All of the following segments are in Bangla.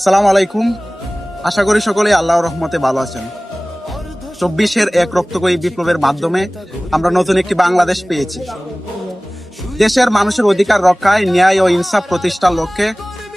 সালাম আলাইকুম। আশা করি সকলেই আল্লাহর রহমতে ভালো আছেন। চব্বিশের এক রক্তকরী বিপ্লবের মাধ্যমে আমরা নতুন একটি বাংলাদেশ পেয়েছি। দেশের মানুষের অধিকার রক্ষায় ন্যায় ও ইনসাফ প্রতিষ্ঠার লক্ষ্যে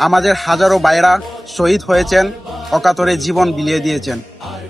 আমাদের হাজারো বাইরা শহীদ হয়েছেন, অকাতরে জীবন বিলিয়ে দিয়েছেন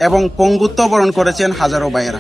এবং পঙ্গুত্ব বরণ করেছেন হাজারো বাইরা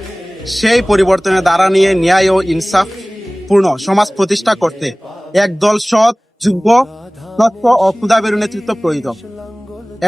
সেই পরিবর্তনের দ্বারা নিয়ে ন্যায় ও ইনসাফ পূর্ণ সমাজ প্রতিষ্ঠা করতে একদল সৎ যোগ্য তথ্য ও ক্ষুদাবেরু নেতৃত্ব প্রয়োজন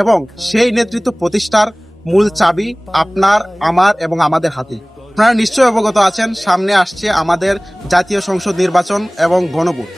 এবং সেই নেতৃত্ব প্রতিষ্ঠার মূল চাবি আপনার, আমার এবং আমাদের হাতে। আপনারা নিশ্চয়ই অবগত আছেন, সামনে আসছে আমাদের জাতীয় সংসদ নির্বাচন এবং গণভোট।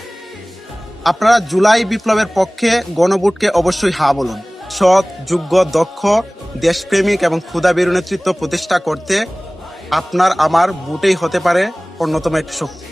আপনারা জুলাই বিপ্লবের পক্ষে গণভোটকে অবশ্যই হা বলুন। সৎ যোগ্য দক্ষ, দেশপ্রেমিক এবং ক্ষুদাবেরু নেতৃত্ব প্রতিষ্ঠা করতে আপনার, আমার বুটেই হতে পারে অন্যতম একটি শক্তি।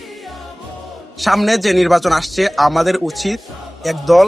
সামনে যে নির্বাচন আসছে, আমাদের উচিত একদল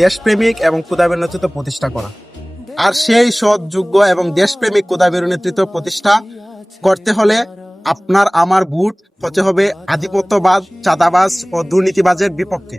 দেশপ্রেমিক এবং ক্ষুদাবের নেতৃত্ব প্রতিষ্ঠা করা। আর সেই সৎ, যোগ্য এবং দেশপ্রেমিক, ক্ষুদাবের নেতৃত্ব প্রতিষ্ঠা করতে হলে আপনার, আমার ভোট হতে হবে আধিপত্যবাদ, চাঁদাবাজ ও দুর্নীতিবাজের বিপক্ষে।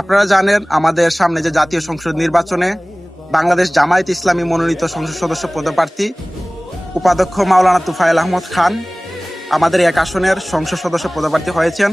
আপনারা জানেন, আমাদের সামনে যে জাতীয় সংসদ নির্বাচনে বাংলাদেশ জামায়াত ইসলামী মনোনীত সংসদ সদস্য পদপ্রার্থী উপাধ্যক্ষ মাওলানা তুফাইল আহমদ খান আমাদের এক আসনের সংসদ সদস্য পদপ্রার্থী হয়েছেন।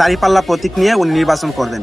দাঁড়িপাল্লা প্রতীক নিয়ে উনি নির্বাচন করবেন।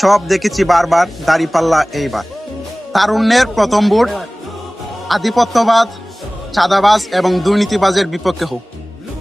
সব দেখেছি বারবার দাঁড়িপাল্লা এইবার। তারুণ্যের প্রথম ভোট আধিপত্যবাদ, চাঁদাবাজ এবং দুর্নীতিবাজের বিপক্ষে হোক।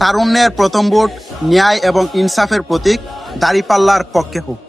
তারুণ্যের প্রথম ভোট ন্যায় এবং ইনসাফের প্রতীক দাঁড়িপাল্লার পক্ষে হোক।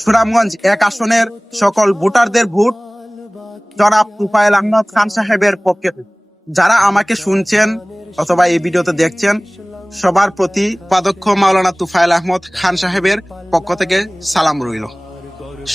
সুনামগঞ্জ এক আসনের সকল ভোটারদের ভোট জনাব তুফাইল আহমদ খান সাহেবের পক্ষে যারা আমাকে শুনছেন অথবা এই ভিডিওতে দেখছেন সবার প্রতি উপাধ্যক্ষ মাওলানা তুফাইল আহমদ খান সাহেবের পক্ষ থেকে সালাম রইল।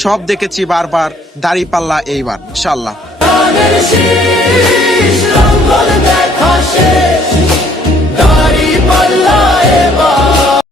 সব দেখেছি বারবার, দাড়ি পাল্লা এইবার ইনশাল্লাহ